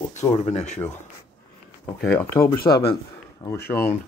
what sort of an issue. Okay, October 7th, I was shown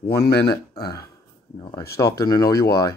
one minute, uh, you know, I stopped in an OUI,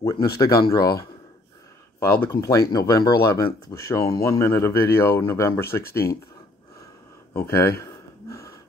witnessed a gun draw, filed the complaint November 11th, was shown one minute of video November 16th, okay,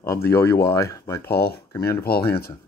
of the OUI by Paul, Commander Paul Hanson.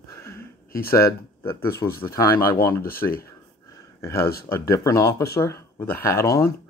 He said that this was the time I wanted to see. It has a different officer with a hat on,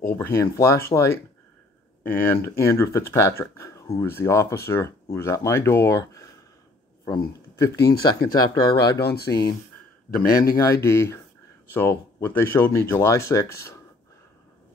overhand flashlight, and Andrew Fitzpatrick, who is the officer who was at my door from 15 seconds after I arrived on scene, demanding ID. So what they showed me July 6th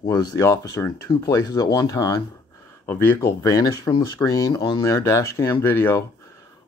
was the officer in two places at one time. A vehicle vanished from the screen on their dash cam video,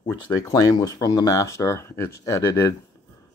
which they claim was from the master. It's edited,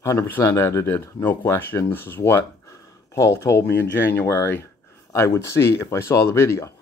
100% edited, no question. This is what Paul told me in January I would see if I saw the video.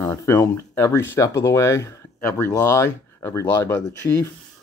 I filmed every step of the way, every lie, every lie by the chief.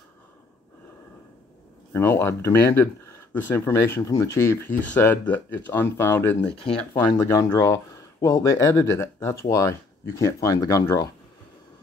You know, I've demanded this information from the chief. He said that it's unfounded and they can't find the gun draw. Well, they edited it. That's why you can't find the gun draw.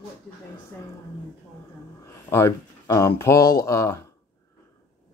What did they say when you told them? I, um, Paul uh,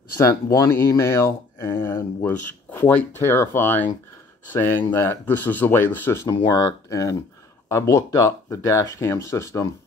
sent one email and was quite terrifying, saying that this is the way the system worked and I've looked up the dash cam system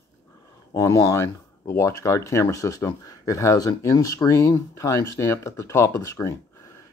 online, the WatchGuard camera system. It has an in-screen timestamp at the top of the screen.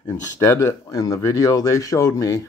Instead, in the video they showed me,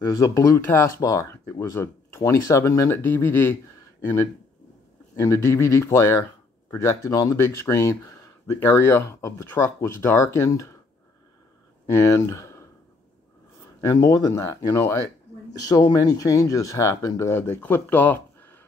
there's a blue taskbar. It was a 27-minute DVD in a, in a DVD player projected on the big screen. The area of the truck was darkened and and more than that, you know, I so many changes happened. Uh, they clipped off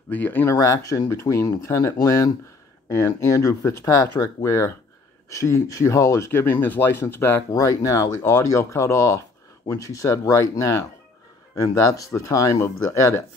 the interaction between Lieutenant Lynn and Andrew Fitzpatrick where she, she hollers, give him his license back right now. The audio cut off when she said right now. And that's the time of the edit,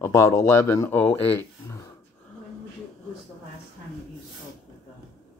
about 11.08. When you, was the last time you spoke with them?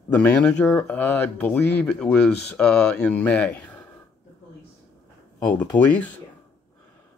The manager, I believe it was uh, in May. The police? Oh, the police? Yeah.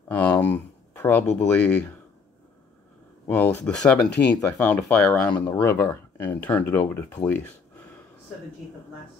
Um, probably, well, the 17th, I found a firearm in the river and turned it over to police. 17th of last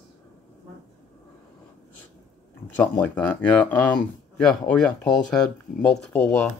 month? Something like that. Yeah. Um, yeah. Oh, yeah. Paul's had multiple, uh,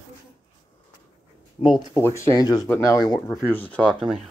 multiple exchanges, but now he refuses to talk to me.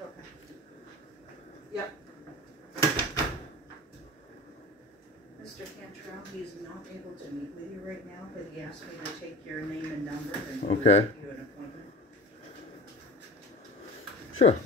Okay. Yep. Mr. Cantrell, he is not able to meet with you right now, but he asked me to take your name and number and he will Okay. give you an appointment. Sure.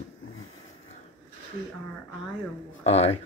T R I or what? I.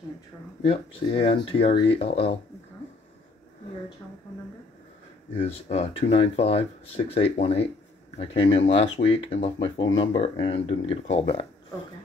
Cantrell. Yep. C A N T R E L L Okay. Your telephone number? is uh, 295 6818. I came in last week and left my phone number and didn't get a call back. Okay.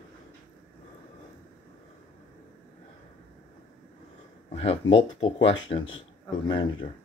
I have multiple questions for the manager.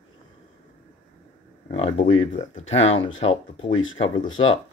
And I believe that the town has helped the police cover this up.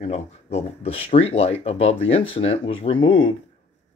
You know, the, the street light above the incident was removed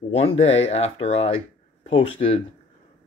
one day after I posted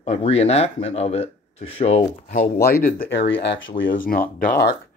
a reenactment of it to show how lighted the area actually is, not dark.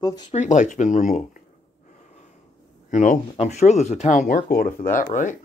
The street light's been removed. You know, I'm sure there's a town work order for that, right?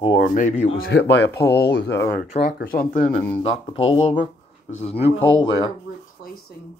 Or maybe it was hit by a pole or a truck or something and knocked the pole over. There's this new pole there. Replacing.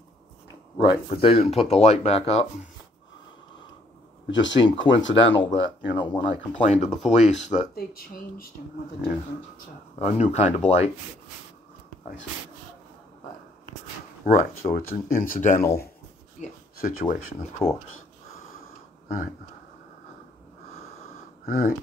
Right, but they didn't put the light back up. It just seemed coincidental that, you know, when I complained to the police that They changed them with a different, uh, a new kind of light. I see. but, Right, so it's an incidental. Situation, of course. All right. All right.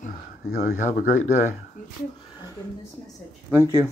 You have a great day. You too. I'll give him this message. Thank you.